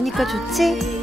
나오니까 좋지?